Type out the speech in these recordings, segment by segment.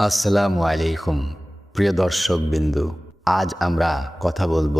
আসসালামু আলাইকুম, প্রিয় দর্শক বিন্দু। আজ আমরা কথা বলব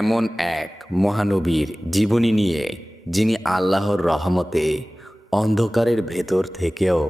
এমন এক মহানবীর জীবনী নিয়ে, যিনি আল্লাহর রহমতে অন্ধকারের ভেতর থেকেও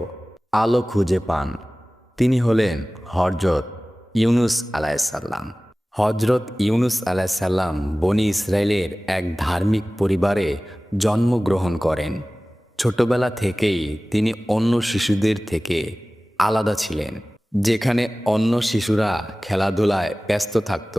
আলো খুঁজে পান। তিনি হলেন হরজত ইউনুস আলাইসাল্লাম হজরত ইউনুস আলাইসাল্লাম বনি ইসরায়েলের এক ধার্মিক পরিবারে জন্মগ্রহণ করেন। ছোটবেলা থেকেই তিনি অন্য শিশুদের থেকে আলাদা ছিলেন। যেখানে অন্য শিশুরা খেলাধুলায় ব্যস্ত থাকত।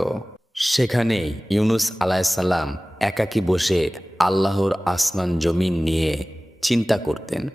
সেখানে ইউনুস আলাইসাল্লাম একাকী বসে আল্লাহর আসমান জমিন নিয়ে চিন্তা করতেন।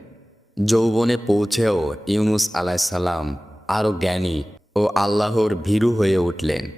যৌবনে পৌঁছেও ইউনুস আলাইসাল্লাম আরও জ্ঞানী ও আল্লাহর ভীরু হয়ে উঠলেন।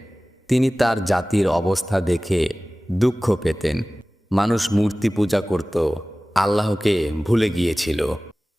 তিনি তার জাতির অবস্থা দেখে দুঃখ পেতেন। মানুষ মূর্তি পূজা করত, আল্লাহকে ভুলে গিয়েছিল।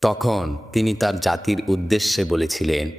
তখন তিনি তার জাতির উদ্দেশ্যে বলেছিলেন,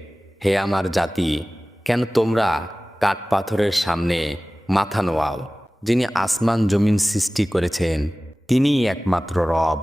হে আমার জাতি, কেন তোমরা কাঠ পাথরের সামনে মাথা নোয়াও? যিনি আসমান জমিন সৃষ্টি করেছেন, তিনিই একমাত্র রব।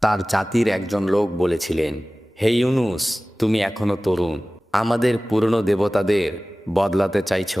তার জাতির একজন লোক বলেছিলেন, হে ইউনুস, তুমি এখনও তরুণ। আমাদের পুরনো দেবতাদের বদলাতে চাইছ।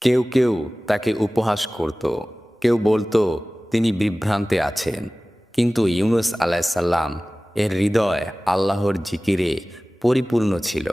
কেউ কেউ তাকে উপহাস করত। কেউ বলতো, তিনি বিভ্রান্তে আছেন। কিন্তু ইউনুস আলাইসাল্লাম এর হৃদয় আল্লাহর জিকিরে পরিপূর্ণ ছিল।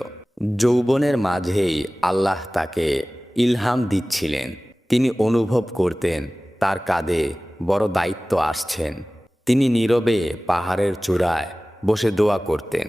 যৌবনের মাঝেই আল্লাহ তাকে ইলহাম দিচ্ছিলেন। তিনি অনুভব করতেন, তার কাঁধে বড় দায়িত্ব আসছেন। তিনি নীরবে পাহাড়ের চূড়ায় বসে দোয়া করতেন,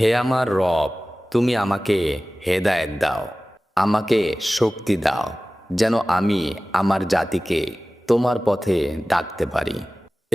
হে আমার রব, তুমি আমাকে হেদায়েত দাও, আমাকে শক্তি দাও, যেন আমি আমার জাতিকে তোমার পথে ডাকতে পারি।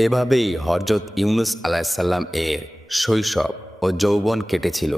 এভাবেই হরজত ইউনুস আলাহিসাল্লাম এর শৈশব ও যৌবন কেটেছিল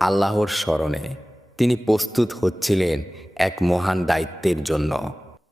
আল্লাহর স্মরণে। তিনি প্রস্তুত হচ্ছিলেন এক মহান দায়িত্বের জন্য।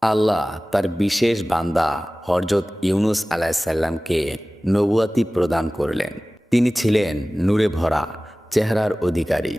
আল্লাহ তার বিশেষ বান্দা হরজত ইউনুস আলাহিসাল্লামকে নবুয়াতি প্রদান করলেন। তিনি ছিলেন নূরে ভরা, চেহারার অধিকারী,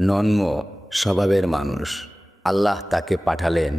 নন্ম স্বভাবের মানুষ। আল্লাহ তাকে পাঠালেন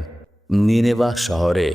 নিনেবা শহরে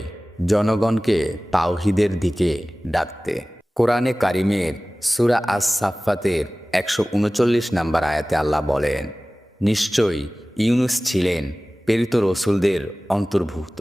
জনগণকে তাওহিদের দিকে ডাকতে। কোরআনে কারিমের সুরা আস সাফাতের একশো উনচল্লিশ নাম্বার আয়াতে আল্লাহ বলেন, নিশ্চয়ই ইউনুস ছিলেন প্রেরিত রসুলদের অন্তর্ভুক্ত।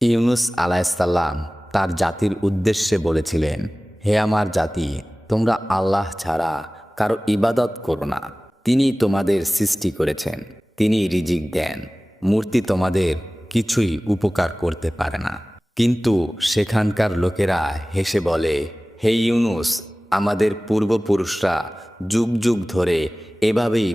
ইউনুস আলাইসাল্লাম তার জাতির উদ্দেশ্যে বলেছিলেন, হে আমার জাতি, তোমরা আল্লাহ ছাড়া কারও ইবাদত করো না। তিনি তোমাদের সৃষ্টি করেছেন, তিনি রিজিক দেন। মূর্তি তোমাদের কিছুই উপকার করতে পারে না। কিন্তু সেখানকার লোকেরা হেসে বলে, হে ইউনুস, আমাদের পূর্বপুরুষরা যুগ যুগ ধরে এভাবেই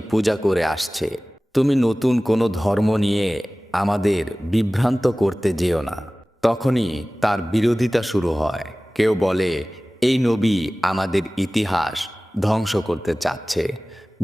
পূজা করে আসছে। তুমি নতুন কোনো ধর্ম নিয়ে আমাদের বিভ্রান্ত করতে যেও না। তখনই তার বিরোধিতা শুরু হয়। কেউ বলে, এই নবী আমাদের ইতিহাস ধ্বংস করতে চাচ্ছে।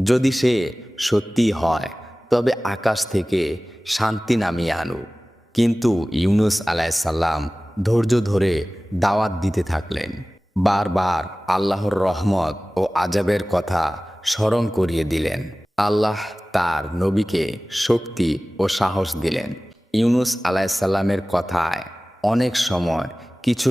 যদি সে সত্যি হয়, তবে আকাশ থেকে শান্তি নামিয়ে আনুক। কিন্তু ইউনুস আলাইসাল্লাম ধৈর্য ধরে দাওয়াত দিতে থাকলেন। বারবার আল্লাহর রহমত ও আজাবের কথা স্মরণ করিয়ে দিলেন। আল্লাহ তার নবীকে শক্তি ও সাহস দিলেন। ইউনুস আলাইসাল্লামের কথায় অনেক সময় কিছু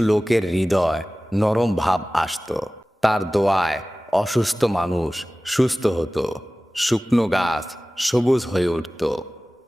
লোকের হৃদয় নরম ভাব আসত। তার দোয়ায় অসুস্থ মানুষ সুস্থ হতো, শুকনো গাছ সবুজ হয়ে উঠত।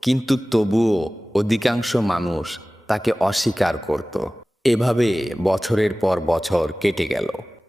কিন্তু তবুও অধিকাংশ মানুষ তাকে অস্বীকার করত। এভাবে বছরের পর বছর কেটে গেল।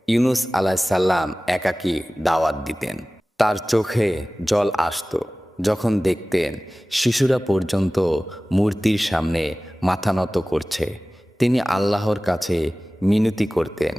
ইউনুস আলাহিসাল্লাম একাকী দাওয়াত দিতেন। তার চোখে জল আসত। যখন দেখতেন শিশুরা পর্যন্ত মূর্তির সামনে মাথা নত করছে, তিনি আল্লাহর কাছে মিনতি করতেন,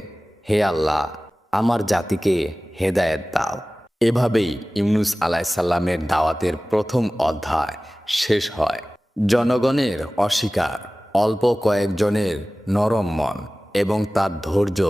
হে আল্লাহ, আমার জাতিকে হেদায়েত দাও। এভাবেই ইউনুস আলাইসাল্লামের দাওয়াতের প্রথম অধ্যায় শেষ হয়। জনগণের অস্বীকার, অল্প কয়েকজনের নরম মন এবং তার ধৈর্য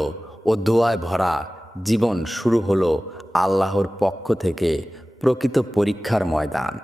ও দোয়ায় ভরা জীবন শুরু হলো আল্লাহর পক্ষ থেকে প্রকৃত পরীক্ষার ময়দান।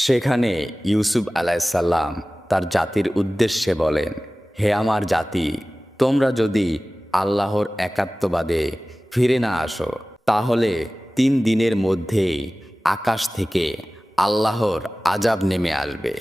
সেখানে ইউসুফ আলাইসাল্লাম তার জাতির উদ্দেশ্যে বলেন, হে আমার জাতি, তোমরা যদি আল্লাহর একাত্মবাদে ফিরে না আসো, তাহলে তিন দিনের মধ্যেই আকাশ থেকে আল্লাহর আজাব নেমে আসবে।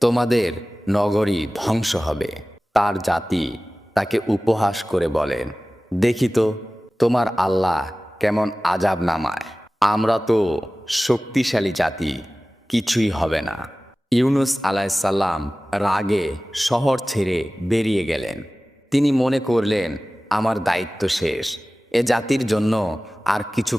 তোমাদের নগরী ধ্বংস হবে। তার জাতি তাকে উপহাস করে বলেন দেখি তো, তোমার আল্লাহ কেমন আজাব নামায়। আমরা তো শক্তিশালী জাতি, কিছুই হবে না। ইউনুস আলাইসাল্লাম রাগে শহর ছেড়ে বেরিয়ে গেলেন। তিনি মনে করলেন, আমার দায়িত্ব শেষ। এ জাতির জন্য আর কিছু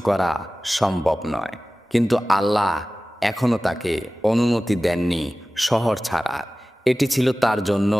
করা সম্ভব নয়। কিন্তু আল্লাহ এখনও তাকে অনুমতি দেননি শহর ছাড়ার এটি ছিল তার জন্য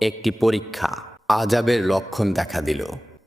একটি পরীক্ষা। আজাবের লক্ষণ দেখা দিল।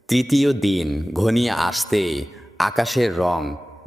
তৃতীয় দিন ঘনিয়ে আসতেই আকাশের রং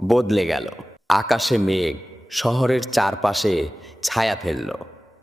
বদলে গেল। আকাশে মেঘ শহরের চারপাশে ছায়া ফেলল।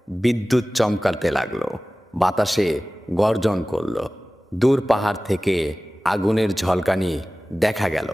বিদ্যুৎ চমকাতে লাগল। বাতাসে গর্জন করল। দূর পাহাড় থেকে আগুনের ঝলকানি দেখা গেল।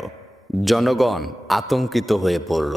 জনগণ আতঙ্কিত হয়ে পড়ল।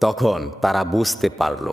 তখন তারা বুঝতে পারল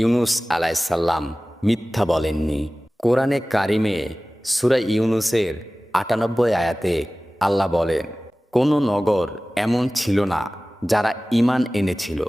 ইউনুস আলাইসাল্লাম মিথ্যা বলেননি। কোরআনে কারিমে সুরা ইউনুসের আটানব্বই আয়াতে আল্লাহ বলেন, কোনো নগর এমন ছিল না যারা ইমান এনেছিল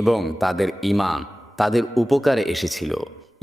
এবং তাদের ইমান তাদের উপকারে এসেছিল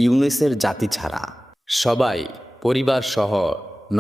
ইউনুসের জাতি ছাড়া। সবাই পরিবার সহ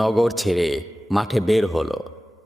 নগর ছেড়ে মাঠে বের হলো।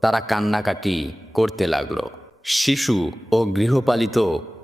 তারা কান্নাকাটি করতে লাগল। শিশু ও গৃহপালিত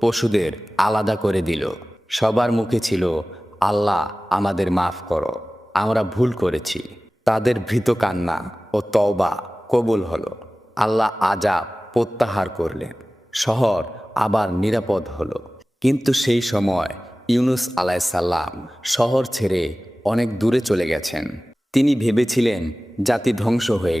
পশুদের আলাদা করে দিল। সবার মুখে ছিল, আল্লাহ, আমাদের মাফ করো। আমরা ভুল করেছি। তাদের ভীত কান্না ও তওবা কবুল হলো। আল্লাহ আজাব প্রত্যাহার করলেন। শহর আবার নিরাপদ হলো। কিন্তু সেই সময় ইউনুস আলাইসাল্লাম শহর ছেড়ে অনেক দূরে চলে গেছেন। তিনি ভেবেছিলেন জাতি ধ্বংস হয়ে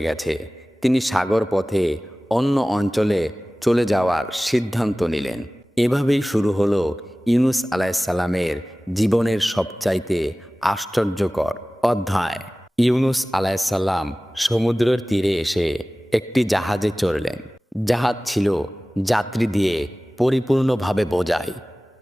গেছে। তিনি সাগর পথে অন্য অঞ্চলে চলে যাওয়ার সিদ্ধান্ত নিলেন। এভাবেই শুরু হলো ইউনুস আলাইসাল্লামের জীবনের সবচাইতে আশ্চর্যকর অধ্যায়। ইউনুস আলাইসাল্লাম সমুদ্রের তীরে এসে একটি জাহাজে চড়লেন। জাহাজ ছিল যাত্রী দিয়ে পরিপূর্ণভাবে বোঝায়।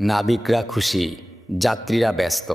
নাবিকরা খুশি, যাত্রীরা ব্যস্ত।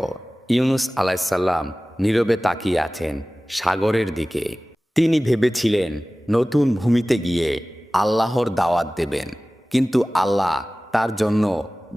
ইউনুস আলাইসাল্লাম নীরবে তাকিয়ে আছেন সাগরের দিকে। তিনি ভেবেছিলেন, নতুন ভূমিতে গিয়ে আল্লাহর দাওয়াত দেবেন। কিন্তু আল্লাহ তার জন্য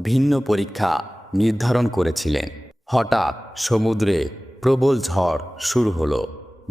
ভিন্ন পরীক্ষা নির্ধারণ করেছিলেন। হঠাৎ সমুদ্রে প্রবল ঝড় শুরু হলো।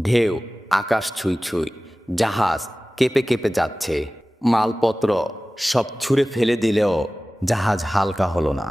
ঢেউ, আকাশ ছুঁই ছুঁই, জাহাজ কেঁপে কেঁপে যাচ্ছে। মালপত্র সব ছুঁড়ে ফেলে দিলেও জাহাজ হালকা হলো না।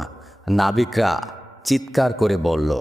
নাবিকরা চিৎকার করে বলল,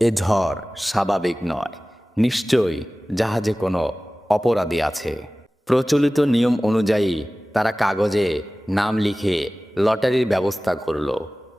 এ ঝড় স্বাভাবিক নয়। নিশ্চয়ই জাহাজে কোনো অপরাধী আছে। প্রচলিত নিয়ম অনুযায়ী তারা কাগজে নাম লিখে লটারির ব্যবস্থা করল।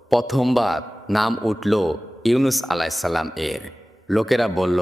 প্রথমবার নাম উঠল ইউনুস আলাইসাল্লাম এর। লোকেরা বলল,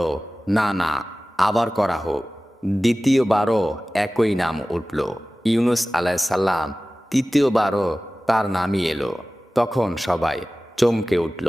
না না, আবার করা হোক। দ্বিতীয়বারও একই নাম উঠল। ইউনুস আলাইসাল্লাম তৃতীয়বারও তার নামই এলো। তখন সবাই চমকে উঠল।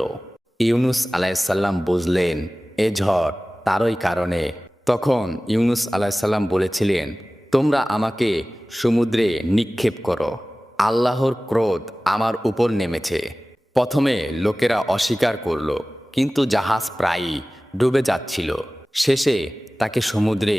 ইউনুস আলাইসাল্লাম বুঝলেন, এ ঝড় তারই কারণে। তখন ইউনুস আলাইসাল্লাম বলেছিলেন, তোমরা আমাকে সমুদ্রে নিক্ষেপ করো। আল্লাহর ক্রোধ আমার উপর নেমেছে। প্রথমে লোকেরা অস্বীকার করল, কিন্তু জাহাজ প্রায়ই ডুবে যাচ্ছিল। শেষে তাকে সমুদ্রে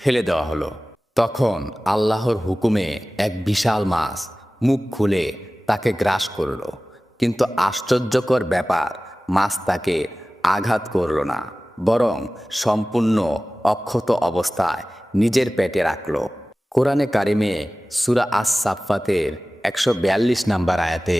ফেলে দেওয়া হলো। তখন আল্লাহর হুকুমে এক বিশাল মাছ মুখ খুলে তাকে গ্রাস করল, কিন্তু আশ্চর্যকর ব্যাপার, মাছ তাকে আঘাত করল না, বরং সম্পূর্ণ অক্ষত অবস্থায় নিজের পেটে রাখল। কোরআনে কারিমে সুরা আস সাফাতের একশো বিয়াল্লিশ নাম্বার আয়াতে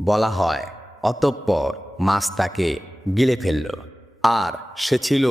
বলা হয়, অতঃপর মাছ তাকে গিলে ফেলল। আর সে ছিল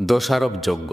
দোষারোপযোগ্য।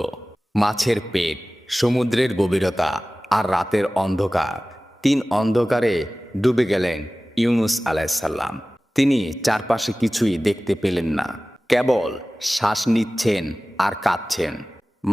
মাছের পেট, সমুদ্রের গভীরতা আর রাতের অন্ধকার। তিন অন্ধকারে ডুবে গেলেন ইউনুস আলাইসাল্লাম তিনি চারপাশে কিছুই দেখতে পেলেন না। কেবল শ্বাস নিচ্ছেন আর কাঁদছেন।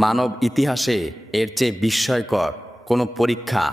মানব ইতিহাসে এর চেয়ে বিস্ময়কর কোনো পরীক্ষা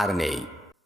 আর নেই।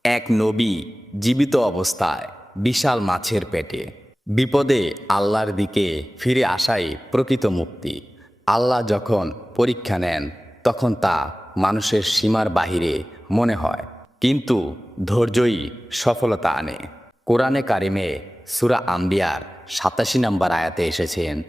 এক নবী জীবিত অবস্থায় বিশাল মাছের পেটে। বিপদে আল্লাহর দিকে ফিরে আসাই প্রকৃত মুক্তি। আল্লাহ যখন পরীক্ষা নেন, তখন তা মানুষের সীমার বাহিরে মনে হয়। কিন্তু ধৈর্যই সফলতা আনে। কোরআনে কারিমে সুরা আম্বিয়ার সাতাশি নম্বর আয়াতে এসেছেন,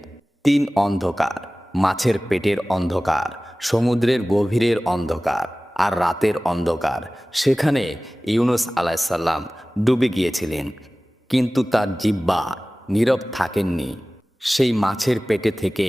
তিন অন্ধকার, মাছের পেটের অন্ধকার, সমুদ্রের গভীরের অন্ধকার। আর রাতের অন্ধকার। সেখানে ইউনুস আলাইসাল্লাম ডুবে গিয়েছিলেন। কিন্তু তার জিব্বা নীরব থাকেননি। সেই মাছের পেটে থেকে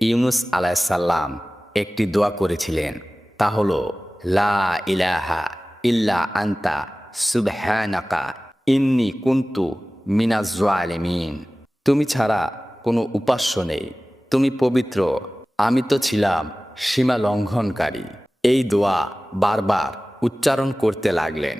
ইউনুস আলাইসাল্লাম একটি দোয়া করেছিলেন। তা হল, লা ইলাহা ইল্লা আন্তা সুবহানাকা ইন্নি কুন্তু মিনাজ জালিমিন। তুমি ছাড়া কোনো উপাস্য নেই। তুমি পবিত্র। আমি তো ছিলাম সীমা লঙ্ঘনকারী এই দোয়া বারবার উচ্চারণ করতে লাগলেন।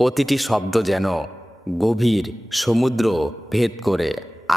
প্রতিটি শব্দ যেন গভীর সমুদ্র ভেদ করে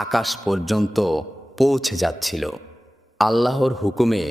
আকাশ পর্যন্ত পৌঁছে যাচ্ছিল। আল্লাহর হুকুমে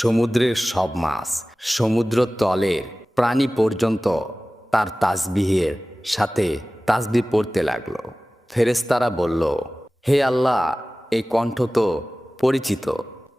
সমুদ্রের সব মাছ, সমুদ্র তলের প্রাণী পর্যন্ত তার তাসবিহের সাথে তাসবি পড়তে লাগল। ফেরেস্তারা বলল, হে আল্লাহ, এই কণ্ঠ তো পরিচিত।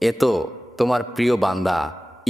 এ তো তোমার প্রিয় বান্দা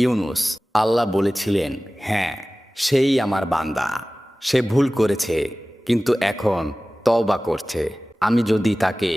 ইউনুস আল্লাহ বলেছিলেন হ্যাঁ সেই আমার বান্দা। সে ভুল করেছে, কিন্তু এখন তওবা করছে। আমি যদি তাকে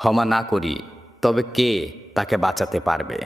ক্ষমা না করি, তবে কে তাকে বাঁচাতে পারবে?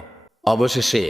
অবশেষে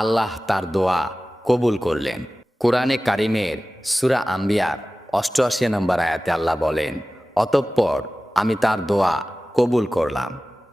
আল্লাহ তার দোয়া কবুল করলেন। কোরআনে কারিমের সুরা আম্বিয়ার অষ্টআশি নম্বর আয়াতে আল্লাহ বলেন, অতঃপর আমি তার দোয়া কবুল করলাম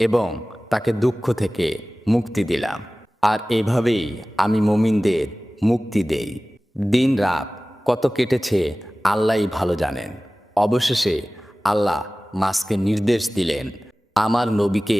এবং তাকে দুঃখ থেকে মুক্তি দিলাম। আর এভাবেই আমি মুমিনদের মুক্তি দেই। দিন রাত কত কেটেছে আল্লাহই ভালো জানেন। অবশেষে আল্লাহ মাসকে নির্দেশ দিলেন, আমার নবীকে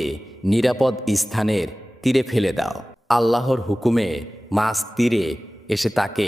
নিরাপদ স্থানের তীরে ফেলে দাও। আল্লাহর হুকুমে মাছ তীরে এসে তাকে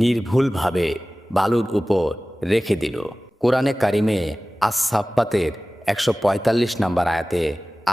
নির্ভুলভাবে বালুর উপর রেখে দিল। কোরআনে কারিমে আসাপ্পাতের একশো পঁয়তাল্লিশ নম্বর আয়াতে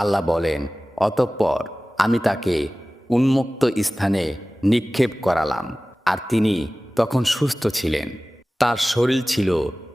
আল্লাহ বলেন, অতঃপর আমি তাকে উন্মুক্ত স্থানে নিক্ষেপ করালাম, আর তিনি তখন সুস্থ ছিলেন। তার শরীর ছিল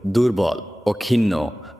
দুর্বল ও ক্ষীণ,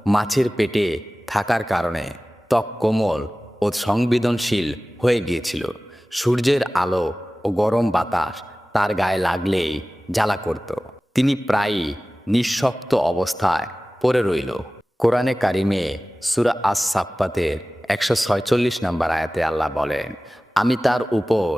মাছের পেটে থাকার কারণে ত্বক কোমল ও সংবেদনশীল হয়ে গিয়েছিল। সূর্যের আলো ও গরম বাতাস তার গায়ে লাগলেই জ্বালা করত। তিনি প্রায়ই নিঃশক্ত অবস্থায় পড়ে রইল। কোরআনে কারিমে সুরা আস সাপ্পাতের একশো ছয়চল্লিশ নম্বর আয়াতে আল্লাহ বলেন আমি তার উপর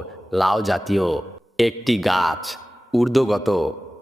লাউ জাতীয় একটি গাছ ঊর্ধ্বগত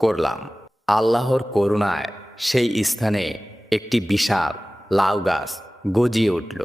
করলাম। আল্লাহর করুণায় সেই স্থানে একটি বিশাল লাউ গাছ গজিয়ে উঠল।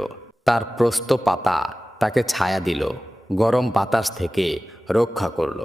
তার প্রস্ত পাতা তাকে ছায়া দিল, গরম বাতাস থেকে রক্ষা করল।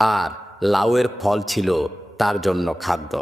আর লাউয়ের ফল ছিল তার জন্য খাদ্য।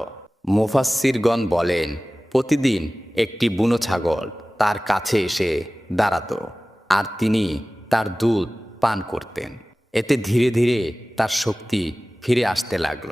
মুফাসিরগণ বলেন, প্রতিদিন একটি বুনো ছাগল তার কাছে এসে দাঁড়াতো, আর তিনি তার দুধ পান করতেন। এতে ধীরে ধীরে তার শক্তি ফিরে আসতে লাগল।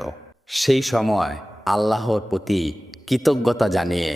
সেই সময় আল্লাহর প্রতি কৃতজ্ঞতা জানিয়ে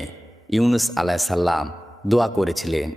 ইউনুস আলাইসাল্লাম দোয়া করেছিলেন,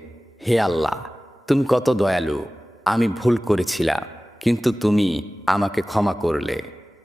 হে আল্লাহ, তুমি কত দয়ালু, আমি ভুল করেছিলাম, কিন্তু তুমি আমাকে ক্ষমা করলে,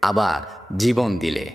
আবার জীবন দিলে।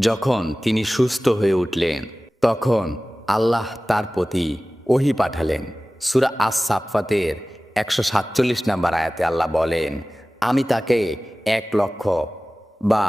যখন তিনি সুস্থ হয়ে উঠলেন, তখন আল্লাহ তার প্রতি ওহি পাঠালেন। সুরা আস সাফাতের একশো সাতচল্লিশ নাম্বার আয়াতে আল্লাহ বলেন, আমি তাকে এক লক্ষ বা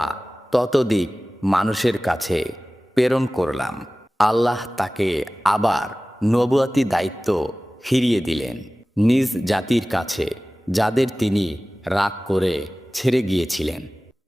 ততদিক মানুষের কাছে প্রেরণ করলাম। আল্লাহ তাকে আবার নবুয়াতি দায়িত্ব ফিরিয়ে দিলেন নিজ জাতির কাছে, যাদের তিনি রাগ করে ছেড়ে গিয়েছিলেন।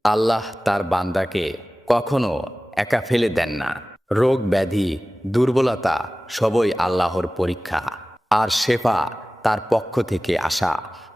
আল্লাহ তার বান্দাকে কখনো একা ফেলে দেন না। রোগ ব্যাধি, দুর্বলতা সবই আল্লাহর পরীক্ষা। আর শেফা তার পক্ষ থেকে আসা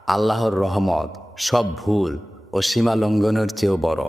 আল্লাহর রহমত সব ভুল ও সীমা লঙ্ঘনের চেয়েও বড়।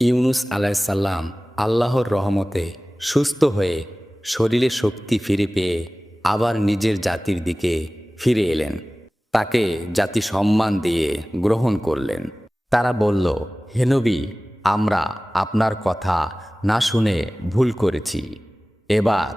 ইউনুস আলাইসাল্লাম আল্লাহর রহমতে সুস্থ হয়ে শরীরে শক্তি ফিরে পেয়ে আবার নিজের জাতির দিকে ফিরে এলেন। তাকে জাতি সম্মান দিয়ে গ্রহণ করলেন। তারা বলল হেনবি আমরা আপনার কথা না শুনে ভুল করেছি। এবার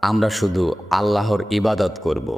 আমরা শুধু আল্লাহর ইবাদত করব।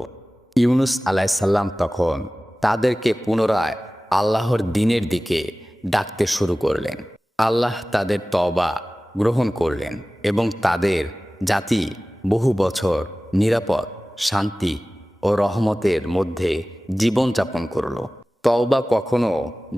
ইউনুস আলাইসাল্লাম তখন তাদেরকে পুনরায় আল্লাহর দিনের দিকে ডাকতে শুরু করলেন। আল্লাহ তাদের তবা গ্রহণ করলেন এবং তাদের জাতি বহু বছর নিরাপদ, শান্তি ও রহমতের মধ্যে জীবনযাপন করল। তওবা কখনো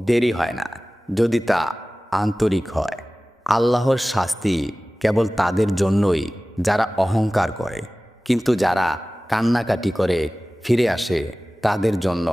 দেরি হয় না, যদি তা আন্তরিক হয়। আল্লাহর শাস্তি কেবল তাদের জন্যই যারা অহংকার করে, কিন্তু যারা কান্নাকাটি করে ফিরে আসে তাদের জন্য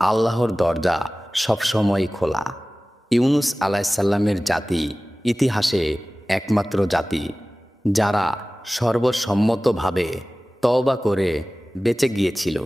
আল্লাহর দরজা সবসময় খোলা। ইউনুস আলাইসাল্লামের জাতি ইতিহাসে একমাত্র জাতি, যারা সর্বসম্মতভাবে তওবা করে বেঁচে গিয়েছিল।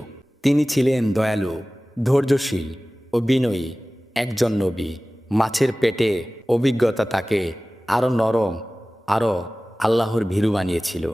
তিনি ছিলেন দয়ালু, ধৈর্যশীল ও বিনয়ী একজন নবী। মাছের পেটে অভিজ্ঞতা তাকে আরও নরম আরও আল্লাহর ভীরু বানিয়েছিল।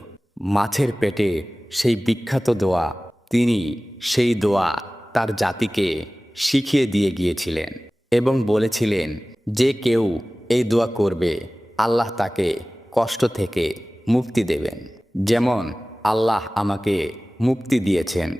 মাছের পেটে সেই বিখ্যাত দোয়া তিনি সেই দোয়া তার জাতিকে শিখিয়ে দিয়ে গিয়েছিলেন এবং বলেছিলেন, যে কেউ এই দোয়া করবে, আল্লাহ তাকে কষ্ট থেকে মুক্তি দেবেন। যেমন আল্লাহ আমাকে মুক্তি দিয়েছেন।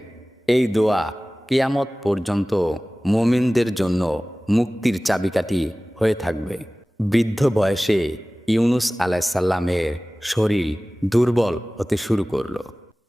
এই দোয়া কিয়ামত পর্যন্ত মোমিনদের জন্য মুক্তির চাবিকাঠি হয়ে থাকবে। বৃদ্ধ বয়সে ইউনুস আলাইসাল্লামের শরীর দুর্বল হতে শুরু করল।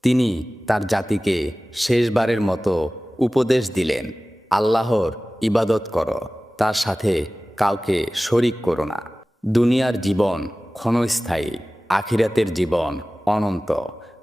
তিনি তার জাতিকে শেষবারের মতো উপদেশ দিলেন, আল্লাহর ইবাদত করো, তার সাথে কাউকে শরিক করো না। দুনিয়ার জীবন ক্ষণস্থায়ী, আখিরাতের জীবন অনন্ত।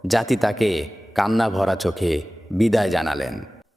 জাতি তাকে কান্না ভরা চোখে বিদায় জানালেন।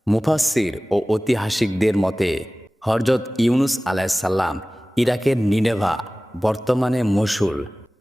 মুফাসির ও ঐতিহাসিকদের মতে হরজত ইউনুস আলাইসাল্লাম ইরাকের নিনেভা, বর্তমানে মসুল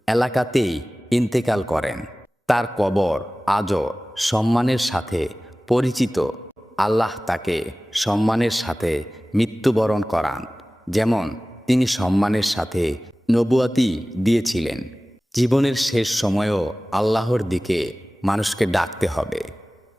এলাকাতেই ইন্তেকাল করেন। তার কবর আজও সম্মানের সাথে পরিচিত। আল্লাহ তাকে সম্মানের সাথে মৃত্যুবরণ করান। যেমন তিনি সম্মানের সাথে নবুয়াতি দিয়েছিলেন। জীবনের শেষ সময়ও আল্লাহর দিকে মানুষকে ডাকতে হবে।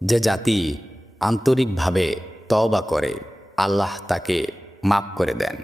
যে জাতি আন্তরিকভাবে তওবা করে, আল্লাহ তাকে মাফ করে দেন।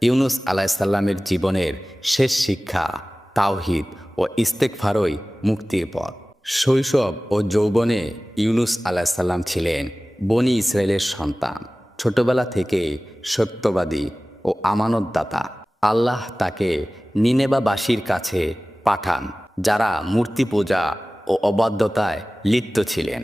ইউনুস আলাইসাল্লামের জীবনের শেষ শিক্ষা তাওহিদ ও ইস্তেকফারই মুক্তির পথ। শৈশব ও যৌবনে ইউনুস আলাইসাল্লাম ছিলেন বনি ইসরায়েলের সন্তান, ছোটবেলা থেকে সত্যবাদী ও আমানতদাতা। আল্লাহ তাকে নিনেবাবাসীর কাছে পাঠান, যারা মূর্তি পূজা ও অবাধ্যতায় লিপ্ত ছিলেন।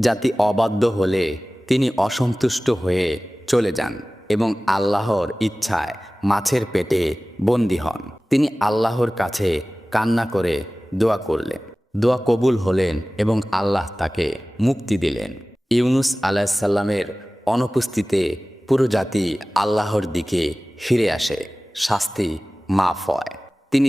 জাতি অবাধ্য হলে তিনি অসন্তুষ্ট হয়ে চলে যান এবং আল্লাহর ইচ্ছায় মাছের পেটে বন্দী হন। তিনি আল্লাহর কাছে কান্না করে দোয়া করলেন। দোয়া কবুল হলেন এবং আল্লাহ তাকে মুক্তি দিলেন। ইউনুস আলাহিসাল্লামের অনুপস্থিতিতে পুরো জাতি আল্লাহর দিকে ফিরে আসে, শাস্তি মাফ হয়। তিনি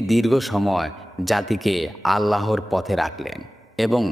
দীর্ঘ সময় জাতিকে আল্লাহর পথে রাখলেন এবং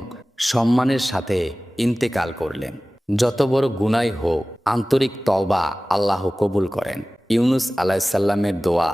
সম্মানের সাথে ইন্তেকাল করলেন। যত বড় গুনাই হোক, আন্তরিক তওবা আল্লাহ কবুল করেন। ইউনুস আলাইসাল্লামের দোয়া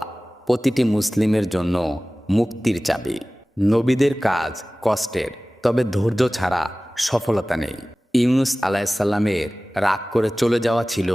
প্রতিটি মুসলিমের জন্য মুক্তির চাবি। নবীদের কাজ কষ্টের, তবে ধৈর্য ছাড়া সফলতা নেই। ইউনুস আলাইসাল্লামের রাগ করে চলে যাওয়া ছিল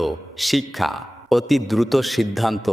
শিক্ষা। অতি দ্রুত সিদ্ধান্ত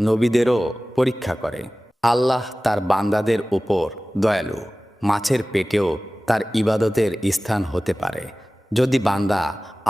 নবীদেরও পরীক্ষা করে। আল্লাহ তার বান্দাদের উপর দয়ালু, মাছের পেটেও তার ইবাদতের স্থান হতে পারে, যদি বান্দা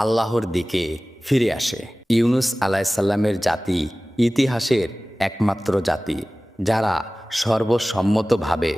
আল্লাহর দিকে ফিরে আসে। ইউনুস আলাইসাল্লামের জাতি ইতিহাসের একমাত্র জাতি, যারা সর্বসম্মতভাবে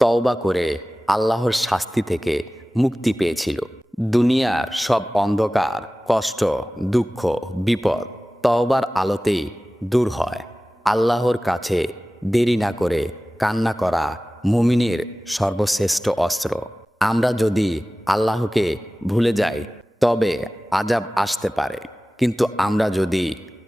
তওবা করে আল্লাহর শাস্তি থেকে মুক্তি পেয়েছিল। দুনিয়ার সব অন্ধকার, কষ্ট, দুঃখ, বিপদ তওবার আলোতেই দূর হয়। আল্লাহর কাছে দেরি না করে কান্না করা মুমিনের সর্বশ্রেষ্ঠ অস্ত্র। আমরা যদি আল্লাহকে ভুলে যাই, তবে আজাব আসতে পারে। কিন্তু আমরা যদি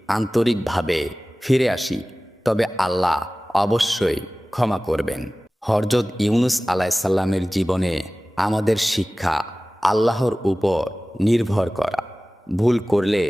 আন্তরিকভাবে ফিরে আসি, তবে আল্লাহ অবশ্যই ক্ষমা করবেন। হরজত ইউনুস আলাইসাল্লামের জীবনে আমাদের শিক্ষা আল্লাহর উপর নির্ভর করা, ভুল করলে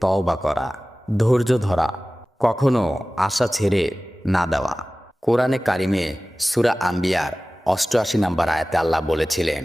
তওবা করা, ধৈর্য ধরা, কখনো আশা ছেড়ে না দেওয়া। কোরআনে কারিমে সুরা আম্বিয়ার অষ্টআশি নম্বর আয়াতে আল্লাহ বলেছিলেন,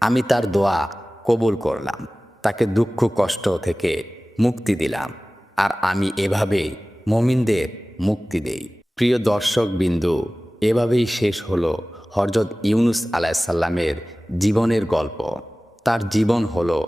আমি তার দোয়া কবুল করলাম, তাকে দুঃখ, কষ্ট থেকে মুক্তি দিলাম, আর আমি এভাবেই মমিনদের মুক্তি দেই। প্রিয় দর্শক বিন্দু এভাবেই শেষ হলো হরজত ইউনুস আলাইসাল্লামের জীবনের গল্প। তার জীবন হলো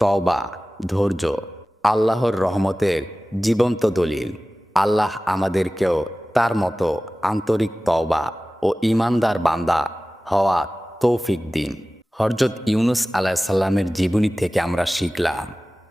তবা ধৈর্য, আল্লাহর রহমতের জীবন্ত দলিল। আল্লাহ আমাদেরকেও তার মতো আন্তরিক তওবা ও ইমানদার বান্দা হওয়া তৌফিক দিন। হরজত ইউনুস আলাইসাল্লামের জীবনী থেকে আমরা শিখলাম,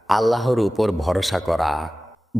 আল্লাহর উপর ভরসা করা,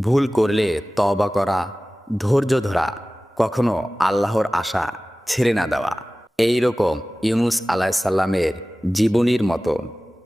ভুল করলে তবা করা, ধৈর্য ধরা কখনো আল্লাহর আশা ছেড়ে না দেওয়া। এই রকম ইউনুস আলাইসাল্লামের জীবনীর মতো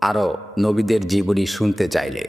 আরও নবীদের জীবনী শুনতে চাইলে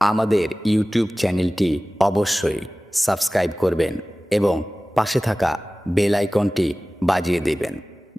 আমাদের ইউটিউব চ্যানেলটি অবশ্যই সাবস্ক্রাইব করবেন এবং পাশে থাকা বেল আইকনটি বাজিয়ে দেবেন।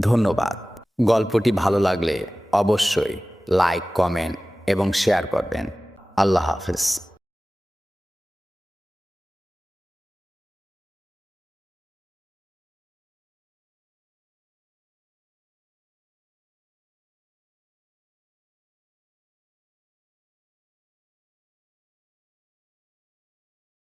ধন্যবাদ। গল্পটি ভালো লাগলে অবশ্যই লাইক, কমেন্ট এবং শেয়ার করবেন। আল্লাহ হাফেজ।